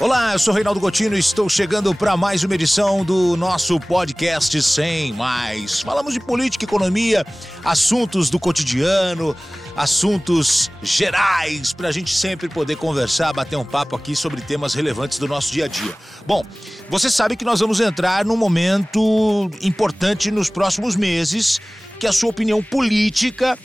Olá, eu sou Reinaldo Gotino e estou chegando para mais uma edição do nosso podcast Sem Mais. Falamos de política, economia, assuntos do cotidiano, assuntos gerais, para a gente sempre poder conversar, bater um papo aqui sobre temas relevantes do nosso dia a dia. Bom, você sabe que nós vamos entrar num momento importante nos próximos meses, que a sua opinião política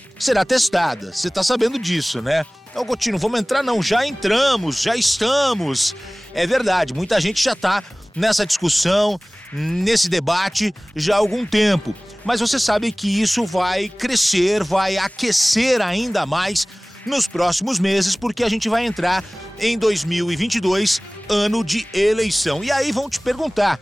será testada. Você está sabendo disso, né? Então, Gotino, vamos entrar? Não, já entramos, já estamos. É verdade, muita gente já está nessa discussão, nesse debate já há algum tempo. Mas você sabe que isso vai crescer, vai aquecer ainda mais nos próximos meses, porque a gente vai entrar em 2022, ano de eleição. E aí vão te perguntar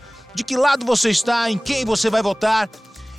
de que lado você está, em quem você vai votar.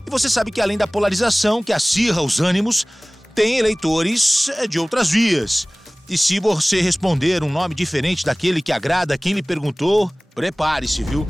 E você sabe que além da polarização que acirra os ânimos, tem eleitores eh, de outras vias. E se você responder um nome diferente daquele que agrada quem lhe perguntou, prepare-se, viu?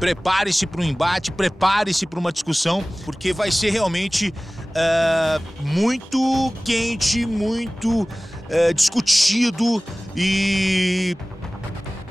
Prepare-se para um embate, prepare-se para uma discussão, porque vai ser realmente uh, muito quente, muito uh, discutido e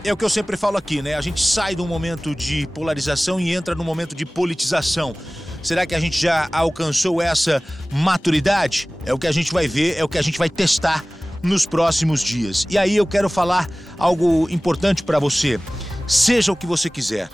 é o que eu sempre falo aqui, né? A gente sai de um momento de polarização e entra num momento de politização. Será que a gente já alcançou essa maturidade? É o que a gente vai ver, é o que a gente vai testar nos próximos dias. E aí eu quero falar algo importante para você. Seja o que você quiser.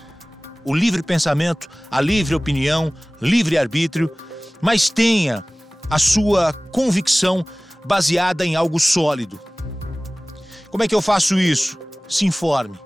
O livre pensamento, a livre opinião, livre arbítrio, mas tenha a sua convicção baseada em algo sólido. Como é que eu faço isso? Se informe.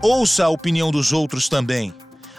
Ouça a opinião dos outros também.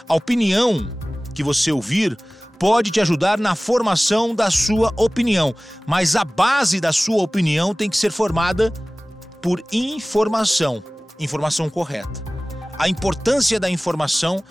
A opinião que você ouvir pode te ajudar na formação da sua opinião, mas a base da sua opinião tem que ser formada por informação, informação correta. A importância da informação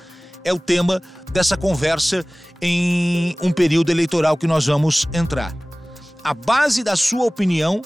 é o tema dessa conversa em um período eleitoral que nós vamos entrar. A base da sua opinião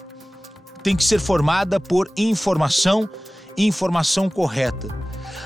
tem que ser formada por informação informação correta.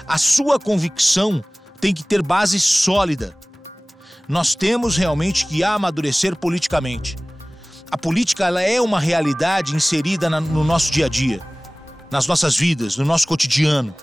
A sua convicção tem que ter base sólida. Nós temos realmente que amadurecer politicamente. A política ela é uma realidade inserida na, no nosso dia a dia, nas nossas vidas, no nosso cotidiano.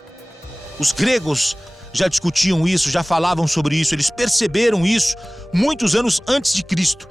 Os gregos já discutiam isso, já falavam sobre isso, eles perceberam isso muitos anos antes de Cristo.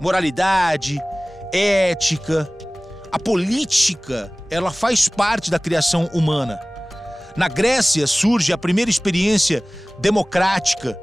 Moralidade, ética, a política, ela faz parte da criação humana. Na Grécia surge a primeira experiência democrática.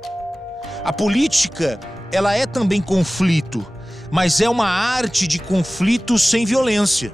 A política, ela é também conflito, mas é uma arte de conflito sem violência.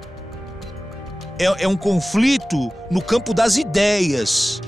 É, é um conflito no campo das ideias.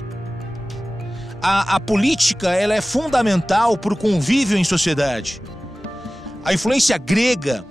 A, a política, ela é fundamental para o convívio em sociedade. A influência grega,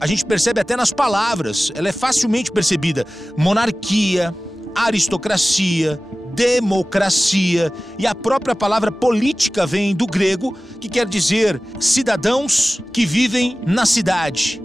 a gente percebe até nas palavras, ela é facilmente percebida. Monarquia, aristocracia, democracia e a própria palavra política vem do grego, que quer dizer cidadãos que vivem na cidade.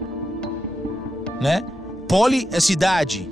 Né? Poli é cidade.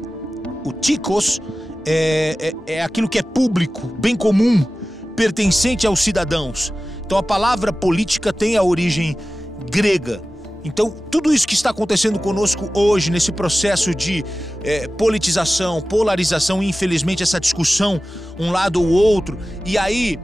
O tikos é, é, é aquilo que é público, bem comum, pertencente aos cidadãos. Então a palavra política tem a origem grega. Então, tudo isso que está acontecendo conosco hoje, nesse processo de é, politização, polarização, infelizmente, essa discussão, um lado ou outro, e aí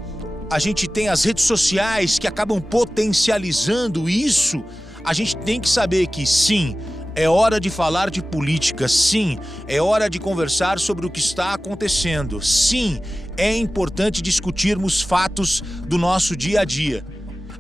a gente tem as redes sociais que acabam potencializando isso, a gente tem que saber que sim, é hora de falar de política, sim, é hora de conversar sobre o que está acontecendo, sim, é importante discutirmos fatos do nosso dia a dia.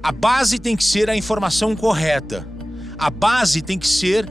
A base tem que ser a informação correta. A base tem que ser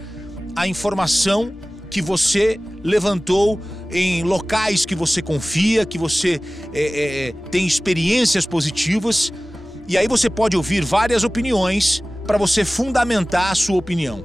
a informação que você levantou em locais que você confia, que você é, é, tem experiências positivas. E aí você pode ouvir várias opiniões para você fundamentar a sua opinião.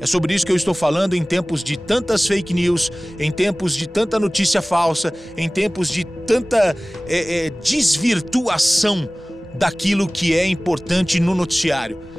É sobre isso que eu estou falando em tempos de tantas fake news, em tempos de tanta notícia falsa, em tempos de tanta é, é desvirtuação daquilo que é importante no noticiário.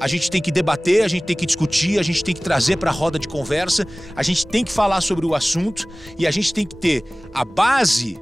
A gente tem que debater, a gente tem que discutir, a gente tem que trazer para a roda de conversa, a gente tem que falar sobre o assunto e a gente tem que ter a base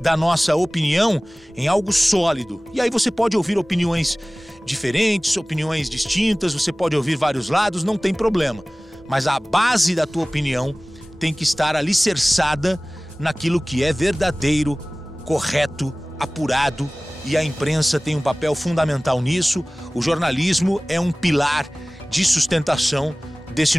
da nossa opinião em algo sólido. E aí você pode ouvir opiniões diferentes, opiniões distintas, você pode ouvir vários lados, não tem problema. Mas a base da tua opinião tem que estar alicerçada naquilo que é verdadeiro, correto, apurado e a imprensa tem um papel fundamental nisso. O jornalismo é um pilar de sustentação desse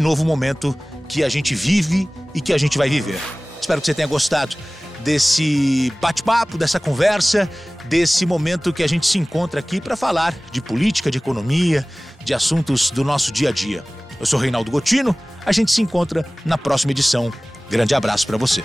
novo momento que a gente vive e que a gente vai viver. Espero que você tenha gostado desse bate-papo, dessa conversa, desse momento que a gente se encontra aqui para falar de política, de economia, de assuntos do nosso dia a dia. Eu sou Reinaldo Gotino, a gente se encontra na próxima edição. Grande abraço para você.